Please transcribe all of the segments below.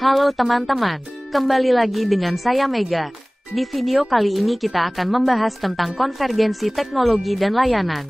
Halo teman-teman, kembali lagi dengan saya Mega. Di video kali ini kita akan membahas tentang konvergensi teknologi dan layanan.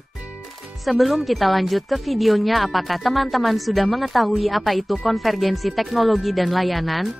Sebelum kita lanjut ke videonya apakah teman-teman sudah mengetahui apa itu konvergensi teknologi dan layanan?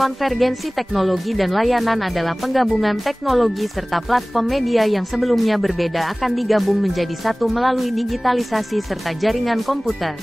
Konvergensi teknologi dan layanan adalah penggabungan teknologi serta platform media yang sebelumnya berbeda akan digabung menjadi satu melalui digitalisasi serta jaringan komputer.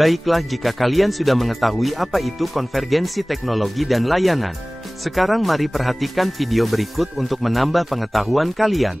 Baiklah jika kalian sudah mengetahui apa itu konvergensi teknologi dan layanan. Sekarang mari perhatikan video berikut untuk menambah pengetahuan kalian.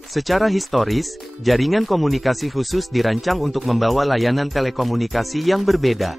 Secara historis, jaringan komunikasi khusus dirancang untuk membawa layanan telekomunikasi yang berbeda.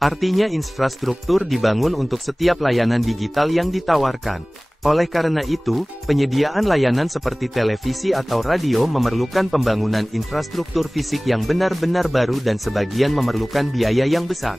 Artinya infrastruktur dibangun untuk setiap layanan digital yang ditawarkan. Oleh karena itu, penyediaan layanan seperti televisi atau radio memerlukan pembangunan infrastruktur fisik yang benar-benar baru dan sebagian memerlukan biaya yang besar.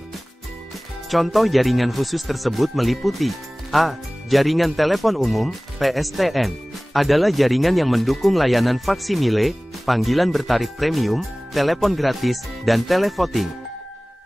Contoh jaringan khusus tersebut meliputi A. Jaringan telepon umum, PSTN, adalah jaringan yang mendukung layanan faksimile, panggilan bertarif premium, telepon gratis, dan televoting.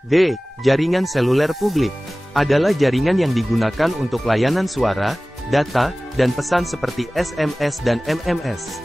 D. Jaringan seluler publik adalah jaringan yang digunakan untuk layanan suara, data, dan pesan seperti SMS dan MMS.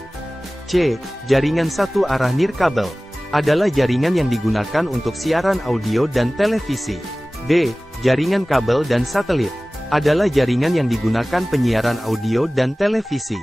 C. Jaringan satu arah nirkabel adalah jaringan yang digunakan untuk siaran audio dan televisi. D. Jaringan kabel dan satelit adalah jaringan yang digunakan penyiaran audio dan televisi.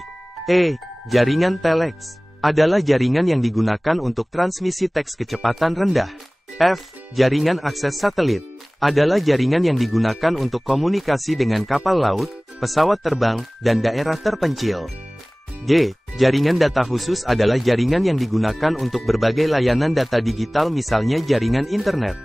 E. Jaringan telex adalah jaringan yang digunakan untuk transmisi teks kecepatan rendah. F. Jaringan akses satelit adalah jaringan yang digunakan untuk komunikasi dengan kapal laut, pesawat terbang, dan daerah terpencil. G. Jaringan data khusus adalah jaringan yang digunakan untuk berbagai layanan data digital misalnya jaringan internet.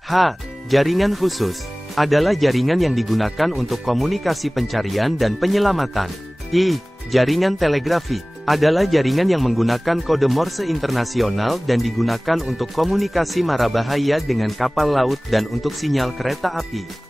H. Jaringan khusus adalah jaringan yang digunakan untuk komunikasi pencarian dan penyelamatan. I. Jaringan telegrafi adalah jaringan yang menggunakan kode Morse internasional dan digunakan untuk komunikasi marabahaya dengan kapal laut dan untuk sinyal kereta api.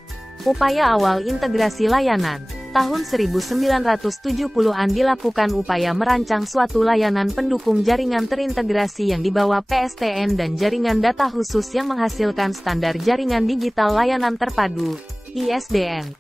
Upaya awal integrasi layanan Tahun 1970-an dilakukan upaya merancang suatu layanan pendukung jaringan terintegrasi yang dibawa PSTN dan jaringan data khusus yang menghasilkan standar jaringan digital layanan terpadu, ISDN.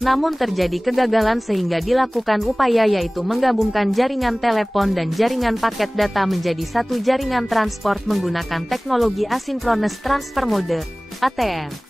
Namun terjadi kegagalan sehingga dilakukan upaya yaitu menggabungkan jaringan telepon dan jaringan paket data menjadi satu jaringan transport menggunakan teknologi asynchronous transfer mode, ATM.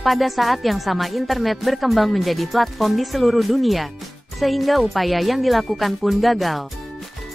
Pada saat yang sama internet berkembang menjadi platform di seluruh dunia, sehingga upaya yang dilakukan pun gagal.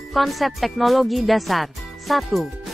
Konsep teknologi dasar 1.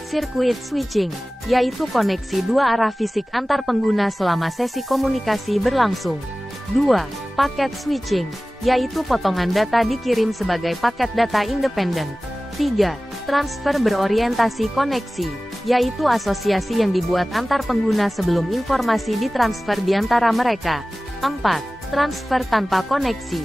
Circuit switching, yaitu koneksi dua arah fisik antar pengguna selama sesi komunikasi berlangsung. 2 Paket switching, yaitu potongan data dikirim sebagai paket data independen. 3. Transfer berorientasi koneksi, yaitu asosiasi yang dibuat antar pengguna sebelum informasi ditransfer di antara mereka. 4. Transfer tanpa koneksi,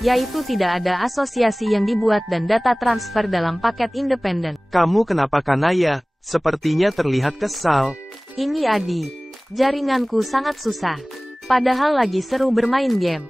yaitu tidak ada asosiasi yang dibuat dan data transfer dalam paket independen. Kamu kenapa kanaya? Sepertinya terlihat kesal. Ini Adi. Jaringanku sangat susah. Padahal lagi seru bermain game.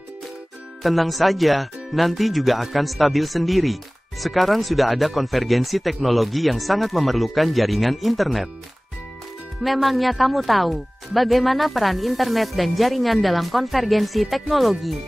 Tenang saja, nanti juga akan stabil sendiri. Sekarang sudah ada konvergensi teknologi yang sangat memerlukan jaringan internet. Memangnya kamu tahu, bagaimana peran internet dan jaringan dalam konvergensi teknologi?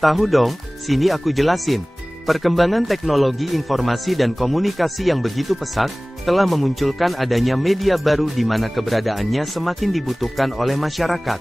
Tahu dong, sini aku jelasin. Perkembangan teknologi informasi dan komunikasi yang begitu pesat, telah memunculkan adanya media baru di mana keberadaannya semakin dibutuhkan oleh masyarakat.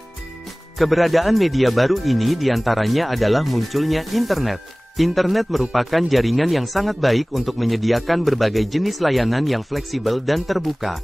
Keberadaan media baru ini di antaranya adalah munculnya internet. Internet merupakan jaringan yang sangat baik untuk menyediakan berbagai jenis layanan yang fleksibel dan terbuka.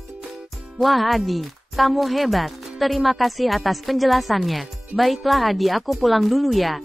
Wah Adi, kamu hebat. Terima kasih atas penjelasannya. Baiklah Adi aku pulang dulu ya.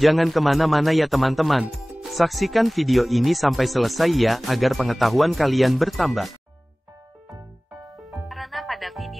Jangan ke mana-mana ya teman-teman. Saksikan video ini sampai selesai ya, agar pengetahuan kalian bertambah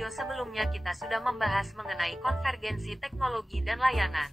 video sebelumnya kita sudah membahas mengenai konvergensi teknologi dan layanan.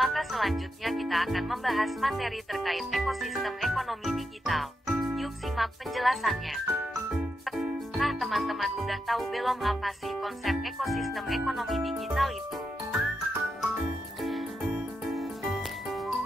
Maka selanjutnya kita akan membahas materi terkait ekosistem ekonomi digital. Yuk simak penjelasannya. Nah teman-teman udah tahu belum apa sih konsep ekosistem ekonomi digital itu?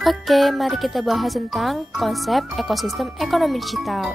Oke, mari kita bahas tentang konsep ekosistem ekonomi digital.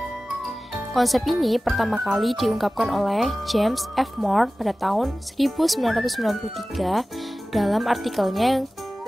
Konsep ini pertama kali diungkapkan oleh James F. Moore pada tahun 1993 dalam artikelnya yang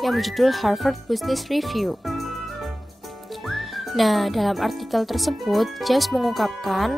berjudul Harvard Business Review. Nah, dalam artikel tersebut, James mengungkapkan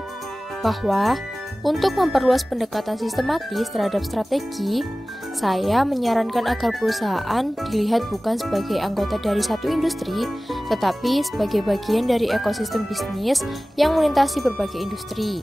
bahwa untuk memperluas pendekatan sistematis terhadap strategi, saya menyarankan agar perusahaan dilihat bukan sebagai anggota dari satu industri, tetapi sebagai bagian dari ekosistem bisnis yang melintasi berbagai industri.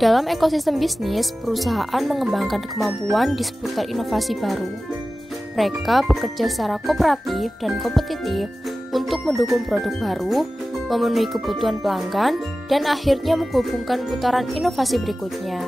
Dalam ekosistem bisnis, perusahaan mengembangkan kemampuan di seputar inovasi baru. Mereka bekerja secara kooperatif dan kompetitif untuk mendukung produk baru, memenuhi kebutuhan pelanggan, dan akhirnya menghubungkan putaran inovasi berikutnya.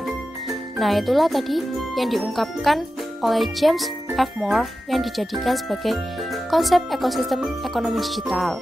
Nah, itulah tadi yang diungkapkan oleh James F. Moore yang dijadikan sebagai konsep ekosistem ekonomi digital.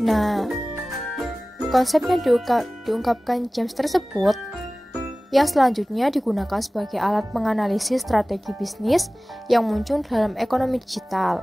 Nah, konsep yang diungkapkan James tersebut yang selanjutnya digunakan sebagai alat menganalisis strategi bisnis yang muncul dalam ekonomi digital.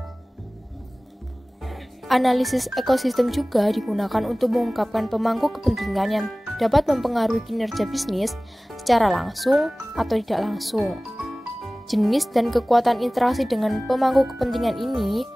Analisis ekosistem juga digunakan untuk mengungkapkan pemangku kepentingan yang dapat mempengaruhi kinerja bisnis secara langsung atau tidak langsung. Jenis dan kekuatan interaksi dengan pemangku kepentingan ini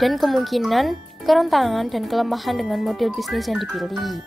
dan kemungkinan kerentanan dan kelemahan dengan model bisnis yang dipilih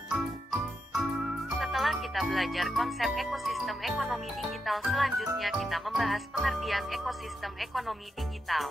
belajar konsep ekosistem ekonomi digital selanjutnya kita membahas pengertian ekosistem ekonomi digital.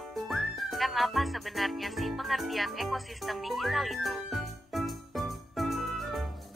Dan apa sebenarnya sih pengertian ekosistem digital itu?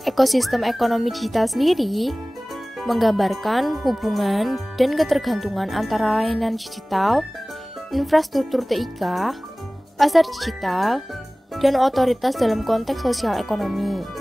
Ekosistem ekonomi digital sendiri menggambarkan hubungan dan ketergantungan antara layanan digital, infrastruktur TIK, pasar digital, dan otoritas dalam konteks sosial ekonomi.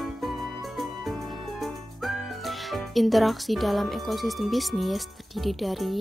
Interaksi dalam ekosistem bisnis terdiri dari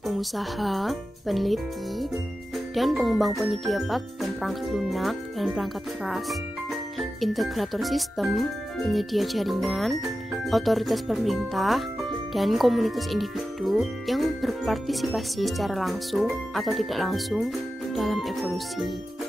pengusaha, peneliti, dan pengembang penyedia platform perangkat lunak dan perangkat keras. Integrator sistem, penyedia jaringan, otoritas pemerintah, dan komunitas individu yang berpartisipasi secara langsung atau tidak langsung dalam evolusi.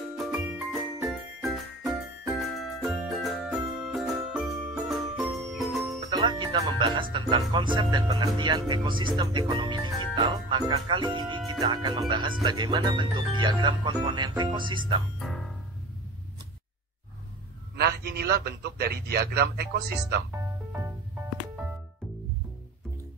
Konsep dan pengertian ekosistem ekonomi digital, maka kali ini kita akan membahas bagaimana bentuk diagram komponen ekosistem. Nah, inilah bentuk dari diagram ekosistem.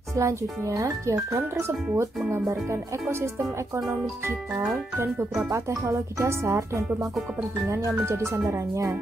Selanjutnya, diagram tersebut menggambarkan ekosistem ekonomi digital dan beberapa teknologi dasar dan pemangku kepentingan yang menjadi sandarannya.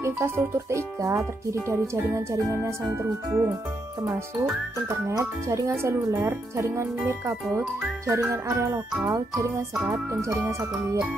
Infrastruktur TIK terdiri dari jaringan-jaringan yang saling terhubung, termasuk internet, jaringan seluler, jaringan nirkabel, jaringan area lokal, jaringan serat, dan jaringan satelit.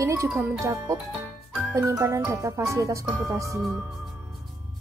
Ini juga mencakup penyimpanan data fasilitas komputasi.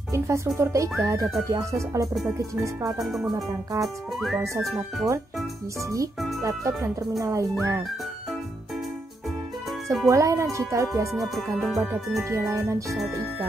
Infrastruktur TIK dapat diakses oleh berbagai jenis peralatan pengguna perangkat seperti ponsel smartphone, PC, laptop, dan terminal lainnya. Sebuah layanan digital biasanya bergantung pada penyedia layanan digital TIK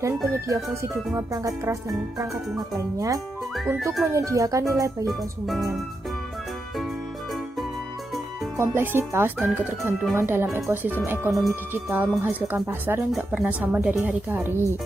dan penyedia fungsi dukungan perangkat keras dan perangkat lunak lainnya untuk menyediakan nilai bagi konsumen. Kompleksitas dan ketergantungan dalam ekosistem ekonomi digital menghasilkan pasar yang tidak pernah sama dari hari ke hari.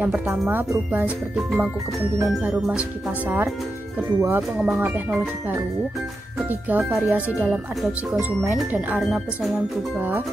Yang pertama, perubahan seperti pemangku kepentingan baru masuk di pasar. Kedua, pengembangan teknologi baru. Ketiga, variasi dalam adopsi konsumen dan arena persaingan berubah.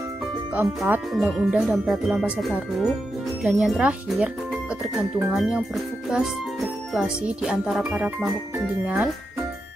Keempat, undang-undang dan peraturan pasar baru. Dan yang terakhir, ketergantungan yang berfluktuasi di antara para pemangku kepentingan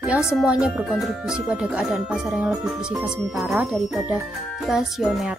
yang semuanya berkontribusi pada keadaan pasar yang lebih bersifat sementara daripada stasioner.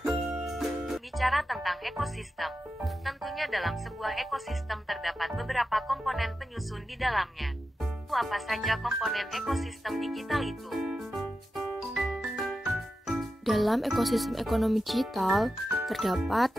Bicara tentang ekosistem, tentunya dalam sebuah ekosistem terdapat beberapa komponen penyusun di dalamnya. Apa saja komponen ekosistem digital itu? Dalam ekosistem ekonomi digital terdapat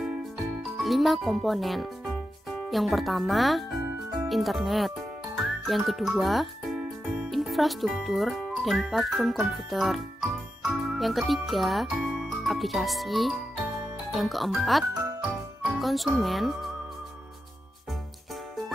lima komponen. Yang pertama, internet. Yang kedua, infrastruktur dan platform komputer. Yang ketiga, aplikasi. Yang keempat, konsumen.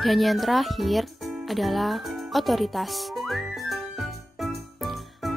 Dan yang terakhir adalah otoritas.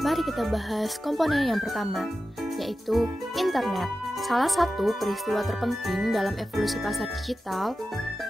Mari kita bahas komponen yang pertama, yaitu internet. Salah satu peristiwa terpenting dalam evolusi pasar digital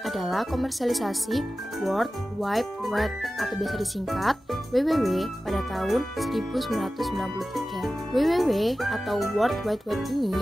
adalah komersialisasi World Wide Web atau biasa disingkat WWW pada tahun 1993. WWW atau World Wide Web ini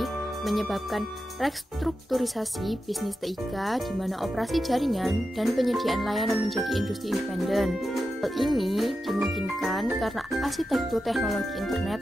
menyebabkan restrukturisasi bisnis TIK di mana operasi jaringan dan penyediaan layanan menjadi industri independen. Hal ini dimungkinkan karena arsitektur teknologi internet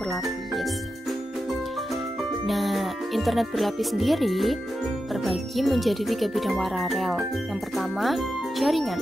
berlapis. Nah, internet berlapis sendiri terbagi menjadi tiga bidang paralel. Yang pertama, jaringan.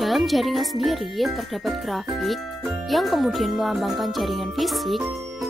Dalam jaringan sendiri terdapat grafik yang kemudian melambangkan jaringan fisik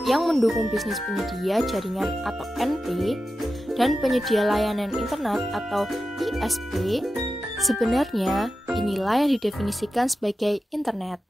yang mendukung bisnis penyedia jaringan atau NT dan penyedia layanan internet atau ISP. Sebenarnya inilah yang didefinisikan sebagai internet.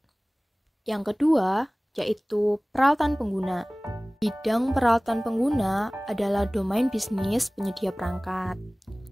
Yang kedua, yaitu peralatan pengguna. Bidang peralatan pengguna adalah domain bisnis penyedia perangkat.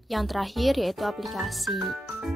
Yang terakhir yaitu aplikasi.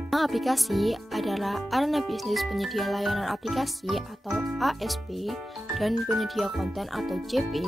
Aplikasi adalah arena bisnis penyedia layanan aplikasi atau ASP dan penyedia konten atau CP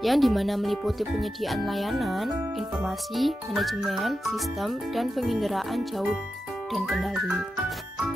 yang di mana meliputi penyediaan layanan, informasi, manajemen, sistem, dan penginderaan jauh dan kendali.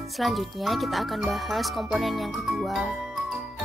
Selanjutnya kita akan bahas komponen yang kedua,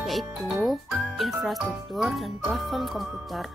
yaitu infrastruktur dan platform komputer.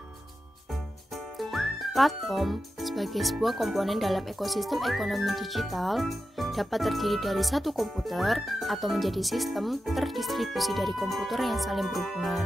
Platform sebagai sebuah komponen dalam ekosistem ekonomi digital dapat terdiri dari satu komputer atau menjadi sistem terdistribusi dari komputer yang saling berhubungan.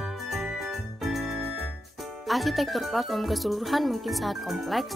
Arsitektur platform keseluruhan mungkin sangat kompleks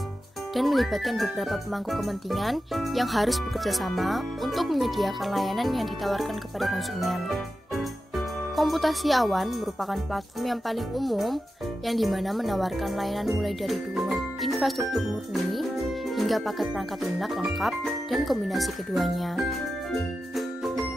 dan melibatkan beberapa pemangku kepentingan yang harus bekerja sama untuk menyediakan layanan yang ditawarkan kepada konsumen. Komputasi awan merupakan platform yang paling umum yang di mana menawarkan layanan mulai dari dukungan infrastruktur murni hingga paket perangkat lunak lengkap dan kombinasi keduanya.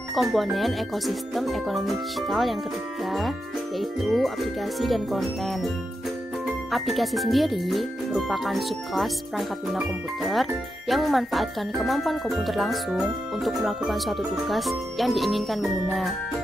Komponen ekosistem ekonomi digital yang ketiga yaitu aplikasi dan konten. Aplikasi sendiri merupakan subkelas perangkat lunak komputer yang memanfaatkan kemampuan komputer langsung untuk melakukan suatu tugas yang diinginkan pengguna.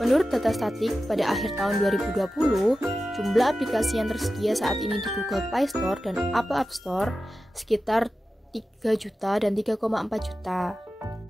Menurut data statik pada akhir tahun 2020, jumlah aplikasi yang tersedia saat ini di Google Play Store dan Apple App Store sekitar 3 juta dan 3,4 juta.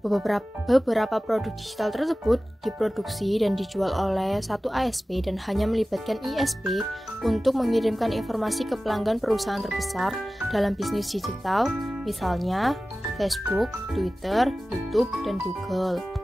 Beberapa, produk digital tersebut diproduksi dan dijual oleh satu ASP dan hanya melibatkan ISP untuk mengirimkan informasi ke pelanggan perusahaan terbesar dalam bisnis digital, misalnya Facebook, Twitter, YouTube, dan Google.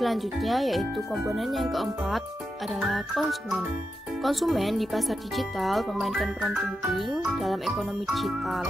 Selanjutnya yaitu komponen yang keempat adalah konsumen. Konsumen di pasar digital memainkan peran penting dalam ekonomi digital.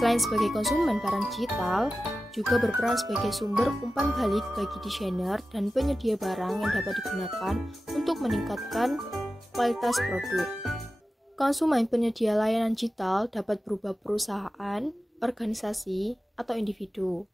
Selain sebagai konsumen barang digital, juga berperan sebagai sumber umpan balik bagi desainer dan penyedia barang yang dapat digunakan untuk meningkatkan kualitas produk. Konsumen penyedia layanan digital dapat berubah perusahaan, organisasi, atau individu.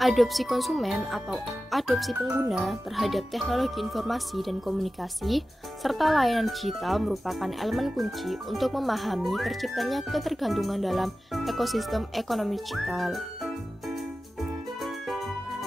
Adopsi konsumen atau adopsi pengguna terhadap teknologi informasi dan komunikasi serta layanan digital merupakan elemen kunci untuk memahami terciptanya ketergantungan dalam ekosistem ekonomi digital.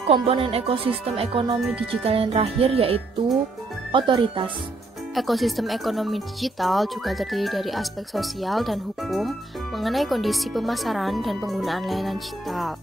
Komponen ekosistem ekonomi digital yang terakhir yaitu otoritas. Ekosistem ekonomi digital juga terdiri dari aspek sosial dan hukum mengenai kondisi pemasaran dan penggunaan layanan digital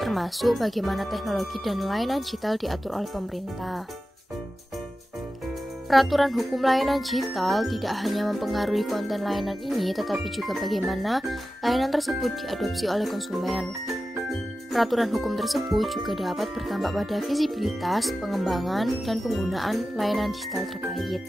termasuk bagaimana teknologi dan layanan digital diatur oleh pemerintah. Peraturan hukum layanan digital tidak hanya mempengaruhi konten layanan ini, tetapi juga bagaimana layanan tersebut diadopsi oleh konsumen. Peraturan hukum tersebut juga dapat berdampak pada visibilitas, pengembangan, dan penggunaan layanan digital terkait.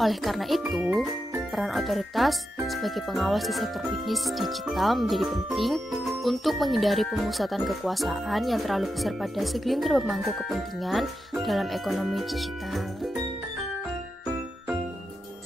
Oleh karena itu, peran otoritas sebagai pengawas di sektor bisnis digital menjadi penting untuk menghindari pemusatan kekuasaan yang terlalu besar pada segelintir pemangku kepentingan dalam ekonomi digital.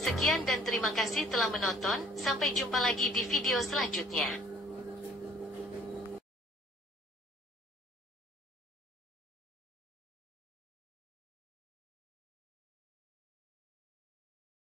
Sekian dan terima kasih telah menonton. Sampai jumpa lagi di video selanjutnya.